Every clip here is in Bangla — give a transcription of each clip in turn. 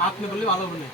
আপনি বললে ভালো হবে না।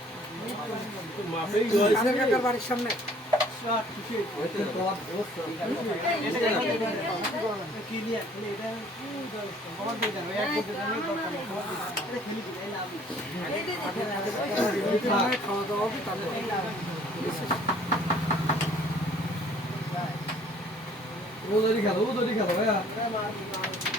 বাড়ির সামনে খাওয়া দাওয়া হবে তারপর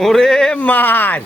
ওরে মার!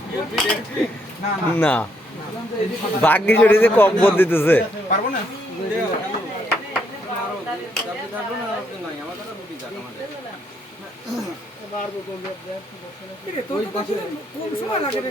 না বাকি জড়িতে কব্বর দিতেছে। পারব না? ঠিক আছে, তোর তো কাছে কম সময় লাগে রে।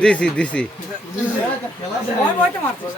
দিছি দিছি। ভয় ভয়তে মারছিস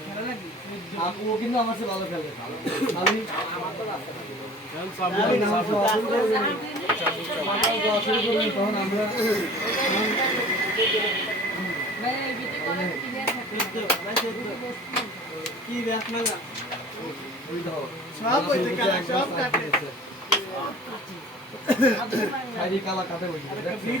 কালারটা দাবাই দিয়ে ওটা খেলে।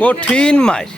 কঠিন মাছ।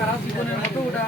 সারা জীবনের মতো ওটা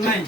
নাই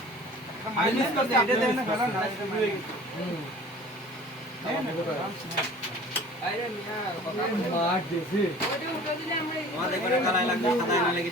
কি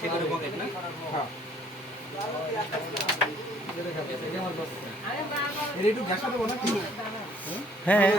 হ্যাঁ।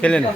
খেলে না।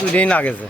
দুদিন লাগেছে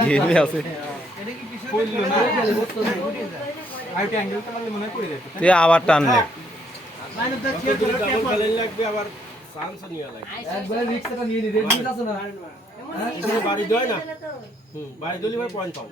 গেমে আছে কইলো না মনে হয় নে লাগবে আবার চান্স নিয়ে বাড়ি দেয় না হুম বাড়ি দিলে ভাই পয়েন্ট পাবো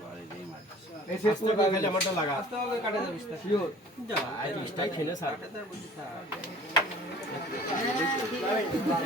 এই শেষ করে খালি আমারটা লাগা আস্তে হবে কাটে যাবে শিওর যা আই বিস্তাই খেলে স্যার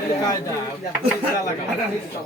এই কায়দা বুঝা লাগা আস্তা আস্তা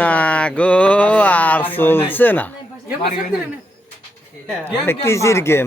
না গো আর চলছে না। কিসির গেম গেম